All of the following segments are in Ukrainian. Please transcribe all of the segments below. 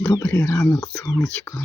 Добрий ранок, сонечко.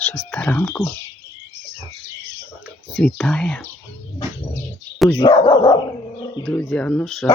Шоста ранку. Світає. Друзі, друзі, а ну що?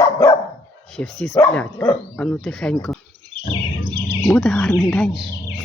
Ще всі сплять. А ну тихенько. Буде гарний день,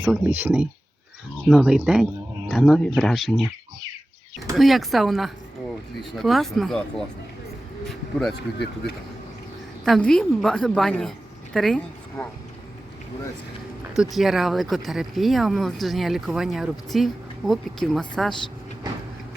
сонячний. Новий день та нові враження. Ну як сауна? О, отлично. Класно? отлично. Да, класно. Турецьку йди туди там. Там дві бані? Три? Турецьку. Тут є равликотерапія, омолодження, лікування рубців, опіків, масаж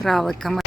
равликами.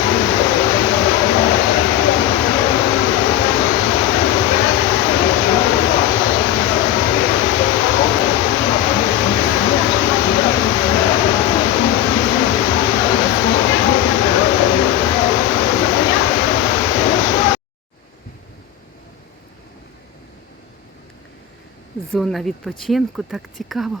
Зона відпочинку, так цікаво.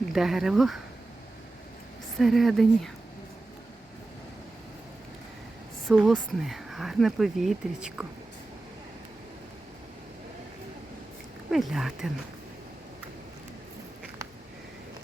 Дерево всередині. Сосни, гарне повітрячко. Вилятин.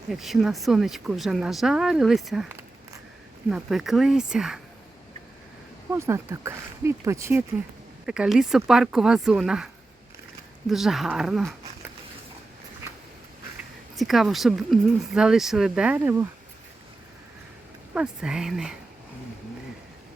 Якщо на сонечку вже нажарилися, напеклися, можна так відпочити. Така лісопаркова зона. Дуже гарно. Цікаво, щоб залишили дерево, басейни.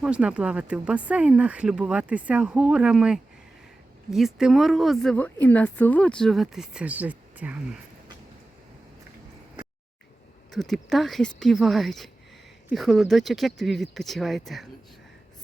Можна плавати в басейнах, любуватися горами, їсти морозиво і насолоджуватися життям. Тут і птахи співають, і холодочок. Як тобі відпочивається?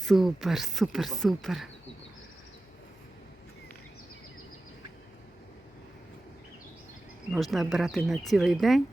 Супер, супер, супер. Можна брати на цілий день.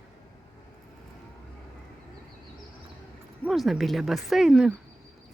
Можна біля басейну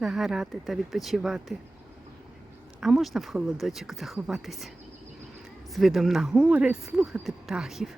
загорати та відпочивати. А можна в холодочок заховатися з видом на гори, слухати птахів.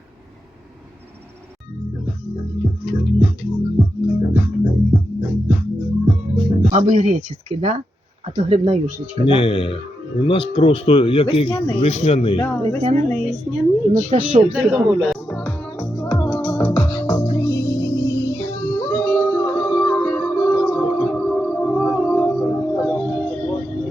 Мабуть, греческий, да? А то грибна юшечка, Ні, у нас просто який Весняний. весняний. Да, весняний. Весняний. Ну та що?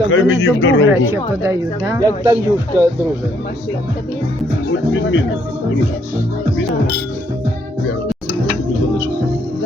Там, Хай мені в дорогу. Буграча подають, да? як там юшка, друже? От відмінно.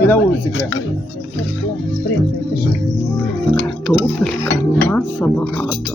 І на вулиці кресло. Картопелька, м'яса багато.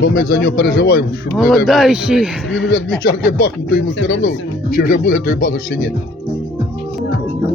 Бо ми за нього переживаємо, що ми Голодаючий. Він вже дві чарки бахнув, то йому все одно, чи вже буде той базу, чи ні.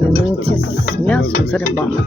Млинці з м'ясом, з рибами.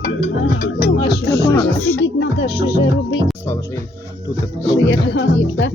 Ну, а що, що сидіть треба, що ж робити, Слава, що їм тут що я хотів, так?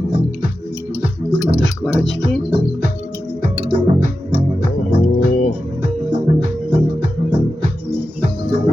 Шкварочки. Ого.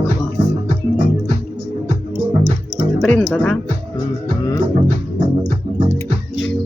Клас. Бринда, да?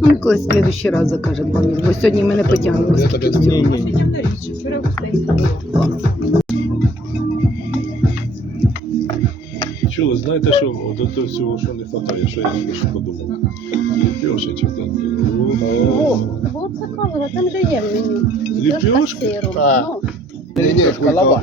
Ну, колись в следующий раз закажемо помідь, бо сьогодні ми не тебе Ні, ні. Клас. Чули, знаєте, що до того всього, що не хватає, що я лише подумав. Ліпьошечка. О, вот це камера, там же є. Ліпьошки? Ліпьошка. Так. Ну, Ні, ні,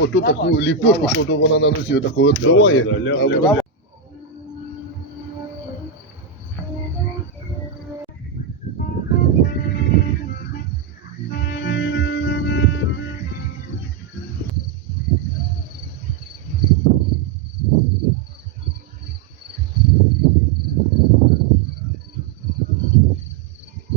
отут таку ліпьошку, що вона на носі таку відбиває.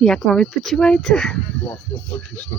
Як вам відпочивається? Класно, отлично.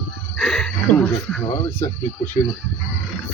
Дуже нравиться, відпочинок.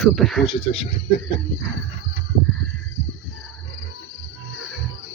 Супер, Хочеться ще.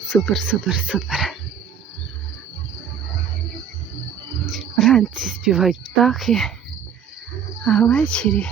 супер, супер, супер. Вранці співають птахи, а ввечері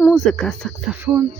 музика, саксофон